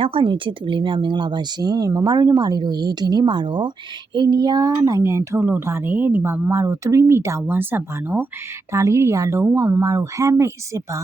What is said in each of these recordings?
မြောက်ခွညချစ်သူလေးများမင်္ဂလာပါရှင်မမတို့ညီမလေးတို့ရေဒီနေ့မှာတော့အိန္ဒိယနိုင်ငံထုတ်လုပ်ထားတဲ့ဒီမှာမမတို့3မီတာ1ဆက်ပါနော်ဒါလေးတွေကလုံးဝမမတို့ handmade အစ်စ်ပါ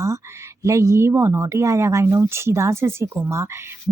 လက်ရေးပေါ့နော်100ရာခိုင်နှုန်းခြီသားစစ်စစ်ကိုမှ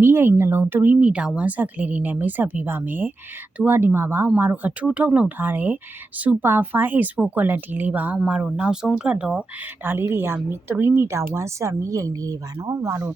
မိအိမ်နှလုံး3မီတာ1ဆက်ကလေးတွေနဲ့မိတ်ဆက်ပေးပါမယ်သူကဒီမှာပါမမတို့အထူးထုတ်လုပ်ထားတဲ့ super fine export quality လေးပါမမတို့နောက်ဆုံးထွက်တော့ဒါလေးတွေက3မီတာ1ဆက်မိအိမ်လေးတွေပါနော်မမတို့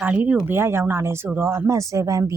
ဒါလေးတွေကိုဘယ်ကရောင်းတာလဲဆိတော့အမှတ် 7B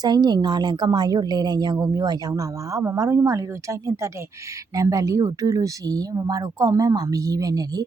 စိုင်းငိန်ငါလန်ကမာရွတ်လဲတဲ့ရန်ကုန်မြို့ကရောင်းတာပါမမတို့ညီမလေးတို့ကြိုက်နှစ်သက်တဲ့နံပါတ်လေးကိုတွေးလို့ရှိရင်မမတို့ comment မှာမရေးဘဲနဲ့လေ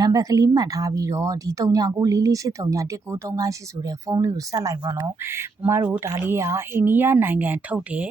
နံပါတ်ကလေးမှတ်ထားပြီးတော့ဒီ3994431938ဆိုတဲ့ဖုန်းလေးကိုဆက်လိုက်ပါတော့မမတို့ဒါလေးကအိန္ဒိယနိုင်ငံထုတ်တဲ့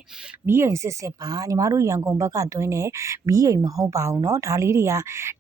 မီးအိမ်စစ်စစ်ပါညီမတို့ရန်ကုန်ဘက်ကသွင်းတဲ့မီးအိမ်မဟုတ်ပါဘူးเนาะဒါလေးတွေက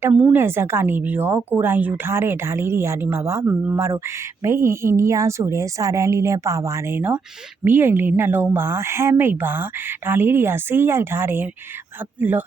တမူးနယ်ဇက်ကနေပြီးတော့ကိုယ်တိုင်ယူထားတဲ့ဒါလေးတွေကဒီမှာပါမမတို့ made in India ဆိုတဲ့စာတန်းလေး လည်းပါပါတယ်เนาะမိအိမ်လေးနှလုံးပါ handmade ပါဒါလေးတွေကစေးရိုက်ထားတယ်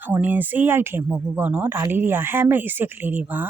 ဟိုနင်းစေးရိုက်တယ်မဟုတ်ဘူးပေါ့เนาะဒါလေးတွေက handmade အစ်စ်ကလေးတွေပါ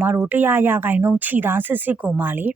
မတို့တရားရာခိုင်နှုန်းခြိသားစစ်စစ်ကိုမှလေ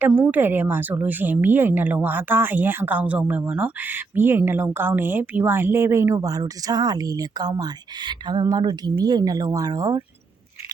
တမူးတယ်ထဲမှာဆိုလို့ရှိရင်မိအိမ်နှလုံးကအသားအရင်အကောင်ဆုံးပဲပေါ့เนาะမိအိမ်နှလုံးကောင်းတယ်ပြီးသွားရင်လှဲဘိန်းတို့ပါတို့တခြားဟာလေးလည်းကောင်းပါတယ်ဒါပေမဲ့မတို့ဒီမိအိမ်နှလုံးကတော့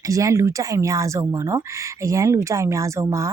အရန်လူကြိုက်အများဆုံးပေါ့နော်အရန်လူကြိုက်အများဆုံးပါ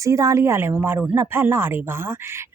စီးသားလေးကလည်းမမတို့နှစ်ဖက်လှတွေပါ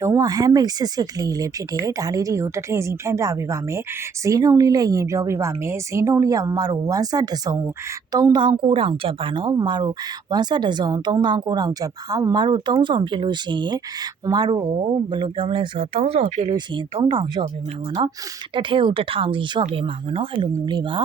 လုံးဝ handmade စစ်စစ်ကလေးလေးဖြစ်တယ်ဒါလေးတွေကိုတစ်ထည့်စီဖြန့်ပြပေးပါမယ်ဈေးနှုန်းလေးလည်းရင်ပြောပေးပါမယ်ဈေးနှုန်းလေးကမမတို့1 set တစ်စုံကို3900ကျပ်ပါနော်မမတို့1 set တစ်စုံ3900ကျပ်ပါမမတို့3စုံဖြစ်လို့ရှိရင်မမတို့ကိုဘယ်လိုပြောမလဲဆိုတော့3စုံဖြစ်လို့ရှိရင်3000လျှော့ပေးမယ်ပေါ့နော်တစ်ထည့်ကို1000စီလျှော့ပေးမှာပေါ့နော်အဲ့လိုမျိုးလေးပါ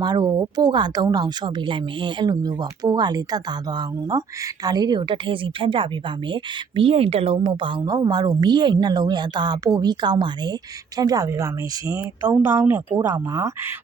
မမတို့ပို့က3000လျှော့ပေးလိုက်မယ်အဲ့လိုမျိုးပေါ့ပိုးကလေးတက်တာသွားအောင်လို့နော်ဒါလေးတွေကိုတစ်ထဲစီဖြန့်ပြပေးပါမယ်မီးအိမ်တစ်လုံးမဟုတ်ပါဘူးနော်မတို့မီးအိမ်နှလုံးရဲ့အသားပို့ပြီးကောင်းပါတယ်ဖြန့်ပြပေးပါမယ်ရှင်3000နဲ့9000မှာ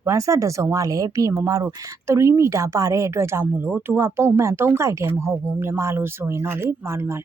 1ဆက်တစ်စုံကလည်းပြီးရင်မမတို့3မီတာပါတဲ့အတွက်ကြောင့်မို့လို့သူကပုံမှန်3ကြိုက်တယ်မဟုတ်ဘူးမြန်မာလိုဆိုရင်တော့လေမတို့မှာ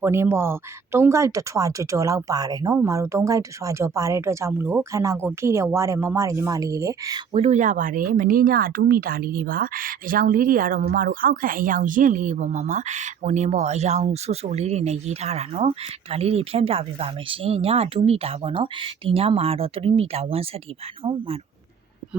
ဟိုနင်းပေါ့3ကြိုက်တစ်ထွာကြော်ကြော်လောက်ပါတယ်နော်မတို့3ကြိုက်တစ်ထွာကြော်ပါတဲ့အတွက်ကြောင့်မို့လို့ခန္ဓာကိုယ်ပြည့်တဲ့ဝါတဲ့မမတွေညီမလေးတွေလည်းဝေးလို့ရပါတယ်မင်းည2မီတာလေးတွေပါ အယောင်လေးတွေကတော့မမတို့အောက်ခံအယောင်ရင့်လေးတွေပေါ်မှာမှာဟိုနင်းပေါ့အယောင်ဆူဆူလေးတွေနဲ့ရေးထားတာเนาะဒါလေးတွေဖြန့်ပြပေးပါမယ်ရှင်ည2မီတာပေါ့เนาะဒီညမှာတော့3မီတာ1ဆက်တီပါเนาะမတို့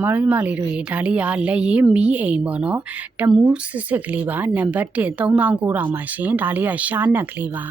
မမတို့မလေးတို့ရေဒါလေးကလက်ရေးမီးအိမ်ပေါ့နော်တမူးစစ်စစ်ကလေးပါနံပါတ်1 3900ပါရှင်ဒါလေးကရှားနက်ကလေးပါ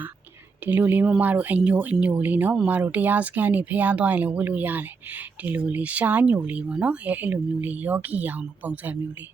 ဒီလိုလေးမမတို့အညိုအညိုလေးเนาะမမတို့တရားစကန်နေဖျားသွားရင်လည်းဝတ်လို့ရတယ်ဒီလိုလေးရှားညိုလေးပေါ့နော်အဲအဲ့လိုမျိုးလေးယောဂီရောင်လိုပုံစံမျိုးလေး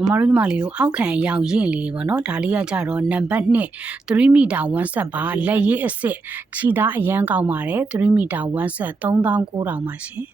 မမတို့ညီမလေးတို့အောက်ခံအရောင်ရင့်လေးပေါ့နော်ဒါလေးကကြတော့နံပါတ်2 3မီတာ1ဆက်ပါလက်ရေးအစ်စ်ခြိသားအရန်ကောင်းပါတယ်3မီတာ1ဆက်3900ပါရှင်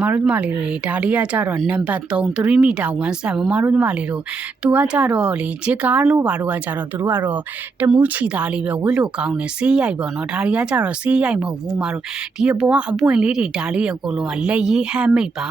မမတို့ညီမလေးတွေဒါလေးကကြတော့နံပါတ်3 3မီတာ1ဆက်မမတို့ညီမလေးတို့သူကကြတော့လေဂျစ်ကားလို့ပါတို့ကကြတော့သူတို့ကတော့တမူးချီသားလေးပဲဝစ်လို့ကောင်းတယ်ဆေးရိုက်ပေါ့နော်ဒါတွေကကြတော့ဆေးရိုက်မဟုတ်ဘူးမတို့ဒီအပေါ်ကအပွင့်လေးတွေဒါလေးအကုန်လုံးကလက်ရေး handmade ပါ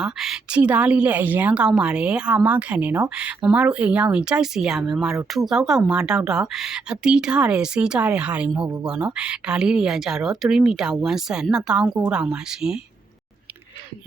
ခြီသားလေးလည်းအရန်ကောင်းပါတယ်အာမခံတယ်နော်မမတို့အိမ်ရောက်ရင်ကြိုက်စီရမယ်မမတို့ထူကောက်ကောက်မတောက်တော့အသီးထားတဲ့ဆေးကြတဲ့ဟာတွေမဟုတ်ဘူးပေါ့နော်ဒါလေးတွေကကြတော့3မီတာ1ဆက်2900ပါရှင်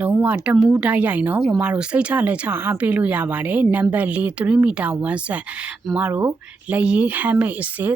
လုံးဝတမူးတိုက်ရိုက်နော်မမတို့စိတ်ချလက်ချအားပေးလို့ရပါတယ်နံပါတ်4 3မီတာ1ဆက်မမတို့လက်ရေး handmade အစ်စ်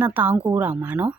2900ပါနော်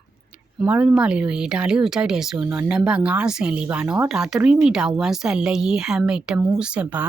မမတို့ညီမလေးတို့ရေဒါလေးကိုကြိုက်တယ်ဆိုရင်တော့နံပါတ်5အဆင်လေးပါနော်ဒါ3မီတာ1ဆက်လက်ရေး handmade တမူးအဆင်ပါ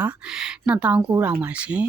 2900ပါရှင်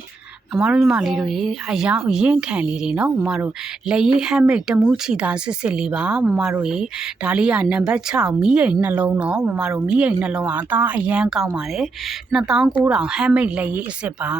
အမတို့ညီမလေးတို့ရေအယောင်ရင့်ခံလေးတွေနော်မမတို့လက်ရည် handmade တမူးချီသားစစ်စစ်လေးပါမမတို့ရေဒါလေးကနံပါတ်6မိရိတ်နှလုံးနော်မမတို့မိရိတ်နှလုံးကအသားအရန်ကောင်းပါတယ်2900 handmade လက်ရည်အစ်စ်ပါ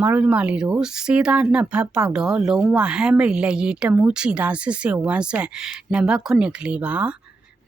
မတို့ညီမလေးတို့စေးသားနှစ်ဖက်ပေါက်တော့လုံးဝဟမ်းမိတ်လက်ရည်တမူးချီသားစစ်စစ်ဝမ်းဆက်နံပါတ်9ကလေးပါ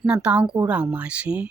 2900ပါရှင်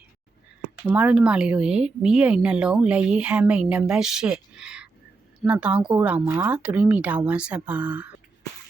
မမတို့ညီမလေးတို့ရေမီးရိမ်နှလုံးလက်ရည်ဟမ်းမိတ်နံပါတ်10 2900မှာ3မီတာဝမ်းဆက်ပါ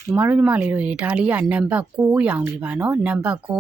ညီမတို့ညီမလေးတို့ရေဒါလေးကနံပါတ်6ရောင်လေးပါနော်နံပါတ်6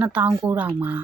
2900မှာ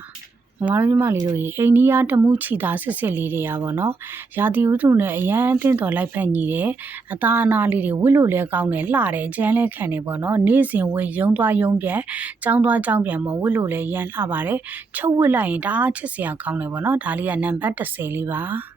မမတို့ညီမလေးတို့ရေအိန္ဒိယတမှုချီသားစစ်စစ်လေးတွေရာပေါ့နော်ရာသီဥတုနဲ့အရန်အသင့်တော်လိုက်ဖက်ညီတယ်အသားအနာလေးတွေဝစ်လို့လဲကောင်းတယ်လှတယ်ကြမ်းလဲခံတယ်ပေါ့နော်နေ့စဉ်ဝေးယုံသွားယုံပြန်ចောင်းသွားចောင်းပြန်မဝစ်လို့လဲရန်လှပါတယ်ချုပ်ဝစ်လိုက်ရင်ဒါအားချစ်စရာကောင်းတယ်ပေါ့နော်ဒါလေးကနံပါတ်30လေးပါ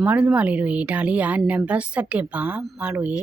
မမတို့ညီမလေးတို့ရေဒါလေးကနံပါတ်7ပါမမတို့ရေ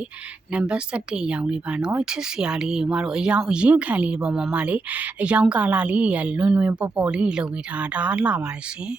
နံပါတ်7ရောင်လေးပါနော်ချစ်စရာလေးမမတို့အယောင်အရင်ခံလေးပေါ်မှာမလေးအယောင်ကာလာလေးတွေကလွင်လွင်ပေါ်ပေါ်လေးတွေလုပ်ပေးထားတာဒါလှပါတယ်ရှင်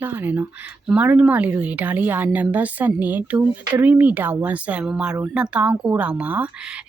လှတယ်နော်မမတို့ညီမလေးတို့ရေဒါလေးကနံပါတ်7 3မီတာ1ဆက်မမတို့2900မှာ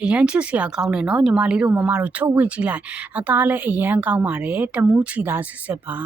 အရန်ချစ်စရာကောင်းတယ်နော်ညီမလေးတို့မမတို့ချုပ်ဝစ်ကြည့်လိုက်အသားလည်းအရန်ကောင်းပါတယ်တမူးချီသားစစ်စစ်ပါ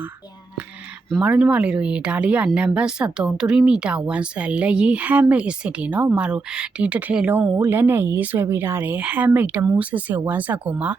မမတို့ညီမလေးတို့ရေဒါလေးကနံပါတ်73 3မီတာ1ဆက်လက်ရေး handmade အစ်စ်တွေနော်မမတို့ဒီတစ်ထည်လုံးကိုလက်နဲ့ရေးဆွဲပေးထားတယ် handmade တမူးစစ်စစ်1ဆက်ကိုမှ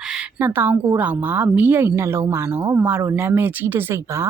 2900မှာမီးရိမ်နှလုံးမှာနော်မမတို့နာမည်ကြီးတစ်စိတ်ပါ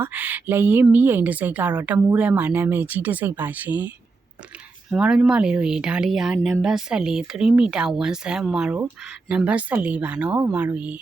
လက်ရေးမီးရိမ်တစ်စိတ်ကတော့တမူးထဲမှာနာမည်ကြီးတစ်စိတ်ပါရှင်မမတို့ညီမလေးတို့ရေဒါလေးကနံပါတ်74 3မီတာ1ဆက်မမတို့နံပါတ်74ပါနော်မမတို့ရေ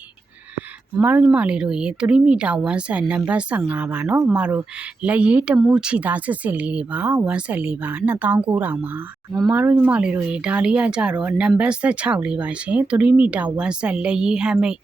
မမတို့ညီမလေးတို့ရေ3မီတာ1ဆက်နံပါတ်15ပါနော်မမတို့လက်ရေးတမှုချီသားစစ်စစ်လေးတွေပါ1ဆက်လေးပါ2900ပါမမတို့ညီမလေးတို့ရေဒါလေးကကြတော့နံပါတ်16လေးပါရှင်3မီတာ1ဆက်လက်ရေးဟမ်းမိတ်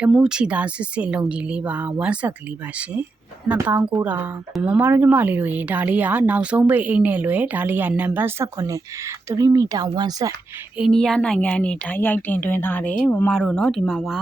တမှုချီသားစစ်စစ်လုံးကြီးလေးပါ1ဆက်ကလေးပါရှင် 2900မမတို့ညီမလေးတို့ရေဒါလေးကနောက်ဆုံးပိတ်အိတ်နဲ့လွယ်ဒါလေးကနံပါတ်18 3မီတာ1ဆက်အိန္ဒိယနိုင်ငံနေဓာတ်ရိုက်တင်သွင်းထားတယ်မမတို့เนาะဒီမှာပါ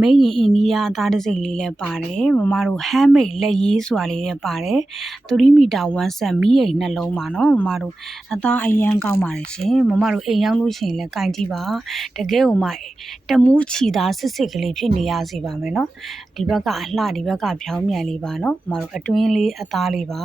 မိတ်ရင်အိန္ဒိယအသားတစ်စိတ်လေးလည်းပါတယ်မမတို့ handmade လက်ရေးစွာလေးလည်းပါတယ်3မီတာ1ဆက်မီးရိမ်နှလုံးပါနော်မမတို့အသားအရန်ကောင်းပါတယ်ရှင်မမတို့အိမ်ရောက်လို့ရှိရင်လည်းကင်ကြည့်ပါတကယ်ဟိုမှတမူးချီသားစစ်စစ်ကလေးဖြစ်နေရစီပါမယ်နော်ဒီဘက်ကအလှဒီဘက်ကဖြောင်းမြန်လေးပါ ါနော်မမတို့အတွင်းလေးအသားလေးပါ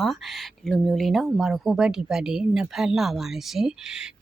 ဒီလိုမျိုးလေးနော်မမတို့ဟိုဘက်ဒီဘက်တွေနှစ်ဖက်လှပါတယ်ရှင်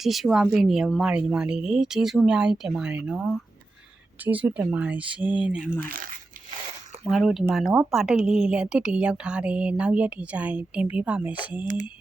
ကြည့်ရှုအားပေးနေရမမတွေညီမလေးတွေကျေးဇူးအများကြီးတင်ပါတယ်နော်ကျေးဇူးတင်ပါတယ်ရှင်တဲ့အမမတို့ဒီမှာနော်ပါတိတ်လေးလည်းအစ်စ်တွေရောက်ထားတယ်နောက်ရက်ဒီကျရင်တင်ပေးပါမယ်ရှင်